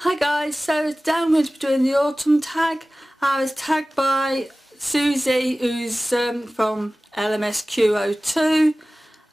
Hi guys, so today I'm going to be doing the autumn tag. I was tagged by Susie who's um, from LMSQ02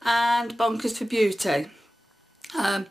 and Bonkers for Beauty. Um,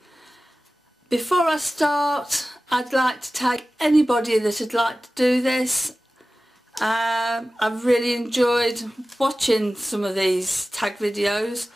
before I start I'd like to tag anybody that would like to do this. Um, I've really enjoyed watching some of these tag videos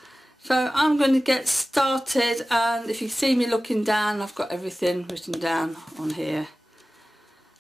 so I'm going to get started and if you see me looking down I've got everything written down on here.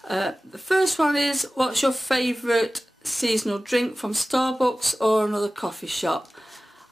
Uh, the first one is what's your favourite seasonal drink from Starbucks or another coffee shop?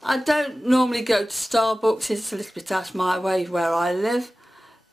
I don't normally go to Starbucks, it's a little bit out of my way where I live.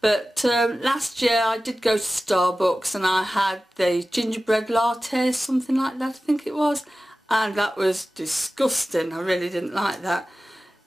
But um, last year I did go to Starbucks and I had the gingerbread latte, something like that I think it was. And that was disgusting, I really didn't like that.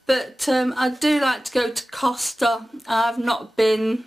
But um, I do like to go to Costa. I've not been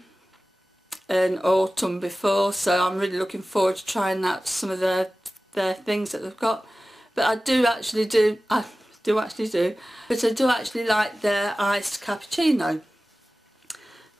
in autumn before, so I'm really looking forward to trying out some of their their things that they've got. But I do actually do, I do actually do, but I do actually like their iced cappuccino.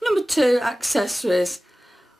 Number two, accessories.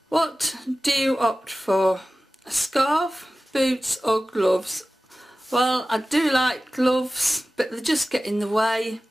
What do you opt for? A scarf, boots or gloves? Well, I do like gloves, but they just get in the way.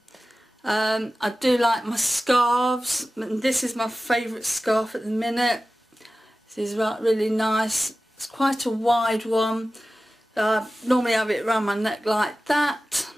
Um, I do like my scarves. And this is my favourite scarf at the minute. This is really nice. It's quite a wide one. Uh, normally have it around my neck like that.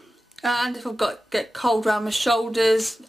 And if I've got get cold around my shoulders,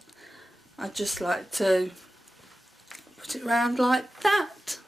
I just like to put it around like that.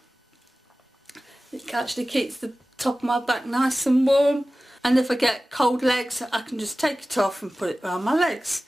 It actually keeps the top of my back nice and warm. And if I get cold legs, I can just take it off and put it around my legs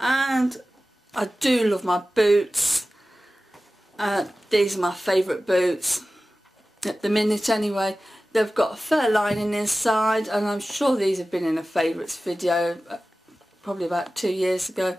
and I do love my boots. Uh, these are my favourite boots. At the minute anyway they've got a fur lining inside and I'm sure these have been in a favourites video uh, probably about two years ago.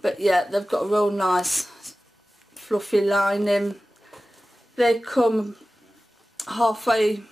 But yeah they've got a real nice fluffy lining. They come halfway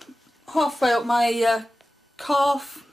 halfway up my uh, calf.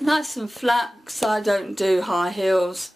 Nice and flat because I don't do high heels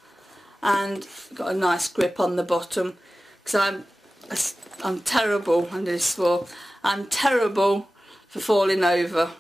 and got a nice grip on the bottom because I'm I'm terrible and this swore I'm terrible for falling over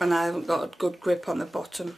and I haven't got a good grip on the bottom.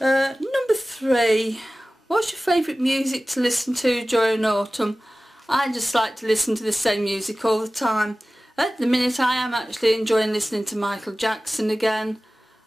Uh, number three, what's your favourite music to listen to during autumn? I just like to listen to the same music all the time. At the minute I am actually enjoying listening to Michael Jackson again.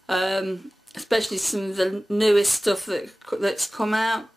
Um, especially some of the newest stuff that that's come out.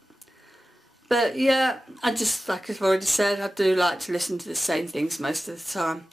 But yeah, I just, like I've already said, I do like to listen to the same things most of the time.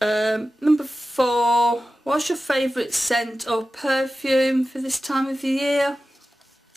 Um, number four, what's your favourite scent or perfume for this time of the year?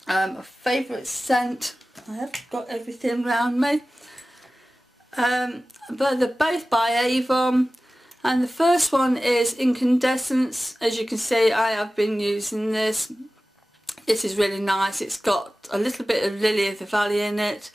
Um, a favourite scent, I have got everything around me. Um, but they're both by Avon and the first one is Incandessence. As you can see I have been using this. This is really nice. It's got a little bit of lily of the valley in it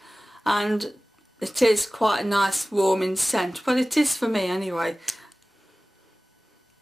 and it is quite a nice warming scent. Well it is for me anyway.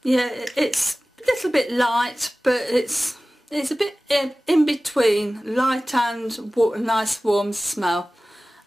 Yeah it's a little bit light but it's it's a bit in, in between. Light and nice warm smell.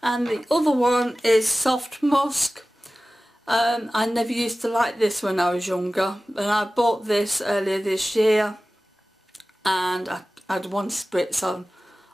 And the other one is soft musk um, I never used to like this when I was younger and I bought this earlier this year and I, had one spritz on,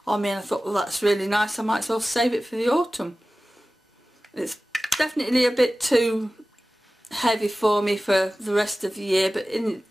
on me and I thought well that's really nice I might as well save it for the autumn. It's definitely a bit too heavy for me for the rest of the year but in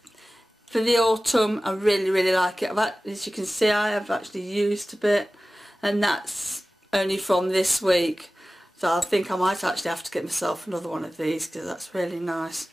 for the autumn I really really like it. I've, as you can see I have actually used a bit and that's only from this week so I think I might actually have to get myself another one of these because that's really nice.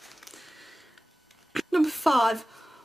Number five,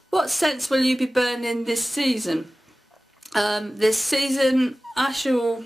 what scents will you be burning this season? Um, this season I shall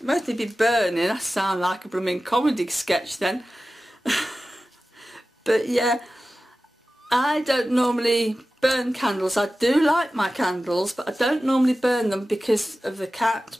mostly be burning, I sound like a blooming comedy sketch then. but yeah, I don't normally burn candles. I do like my candles but I don't normally burn them because of the cat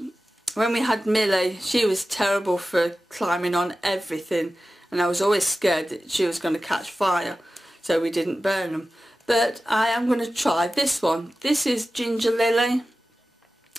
when we had Millie, she was terrible for climbing on everything and I was always scared that she was going to catch fire so we didn't burn them. But I am going to try this one. This is Ginger Lily.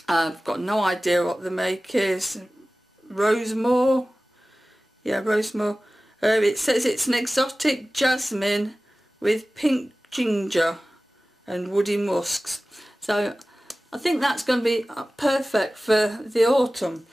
I've got no idea what the make is. Rosemore. Yeah, Rosemore. Uh, it says it's an exotic jasmine with pink ginger and woody musks. So I think that's going to be perfect for the autumn.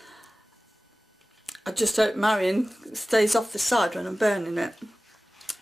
I just hope Marion stays off the side when I'm burning it.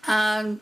And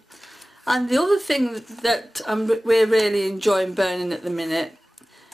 and the other thing that I'm, we're really enjoying burning at the minute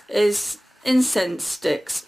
is incense sticks.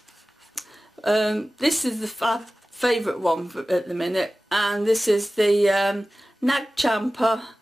Um, this is the favourite one at the minute and this is the um, Nag Champa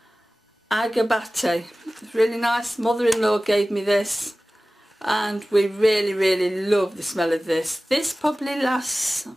Agarbatti. really nice. Mother-in-law gave me this and we really really love the smell of this. This probably lasts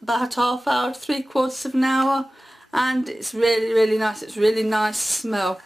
about half hour, three quarters of an hour and it's really really nice. It's really nice smell.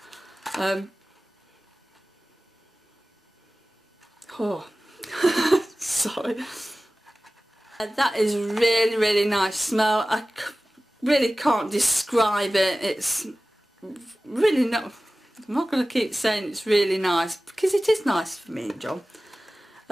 Um, oh, sorry. Uh, that is really really nice smell. I really can't describe it. It's really not. I'm not going to keep saying it's really nice because it is nice for me John.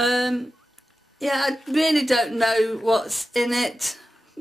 Um, yeah, I really don't know what's in it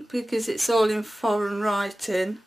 because it's all in foreign writing.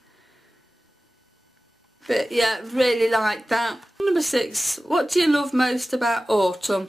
But yeah, really like that. Number six, what do you love most about autumn?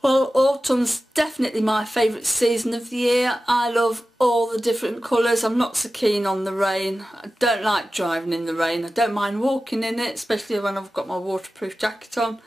Well, autumn's definitely my favourite season of the year. I love all the different colours. I'm not so keen on the rain. I don't like driving in the rain. I don't mind walking in it, especially when I've got my waterproof jacket on.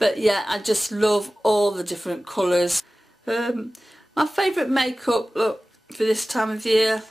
But yeah, I just love all the different colours. Um, my favourite makeup look for this time of year,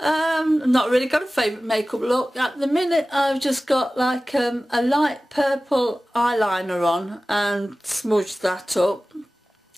um, not really got a favourite makeup look. At the minute I've just got like um, a light purple eyeliner on and smudged that up.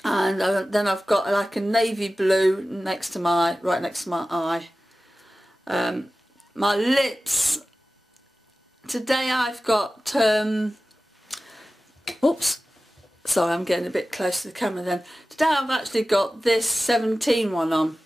And uh, then I've got like a navy blue next to my, right next to my eye. Um, my lips, today I've got, um, oops, sorry I'm getting a bit close to the camera then. Today I've actually got this 17 one on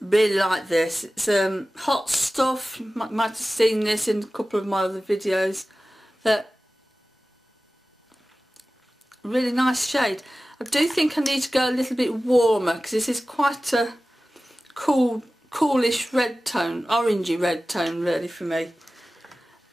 really like this. It's um, hot stuff. Might, might have seen this in a couple of my other videos. That really nice shade. I do think I need to go a little bit warmer because this is quite a cool, coolish red tone, orangey red tone really for me.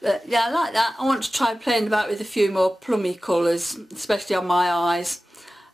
But yeah, I like that. I want to try playing about with a few more plummy colours, especially on my eyes.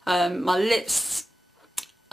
Um, my lips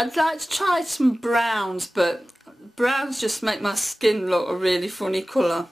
I'd like to try some browns, but browns just make my skin look a really funny colour.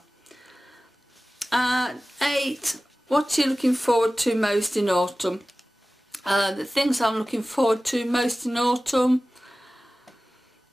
Uh, eight, what are you looking forward to most in autumn? Uh, the things I'm looking forward to most in autumn,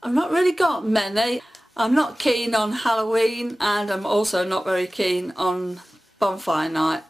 I've not really got many. I'm not keen on Halloween and I'm also not very keen on bonfire night.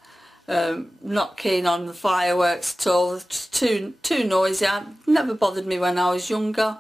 Um, not keen on the fireworks at all. It's too too noisy. It never bothered me when I was younger,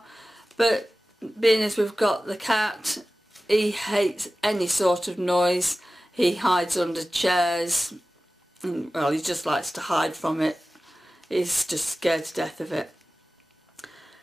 but being as we've got the cat, he hates any sort of noise. He hides under chairs. And, well, he just likes to hide from it. He's just scared to death of it.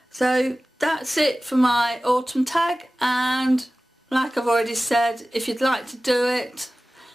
So that's it for my autumn tag and like I've already said, if you'd like to do it,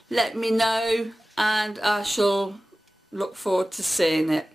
let me know and I shall look forward to seeing it.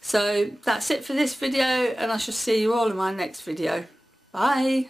So that's it for this video and I shall see you all in my next video. Bye!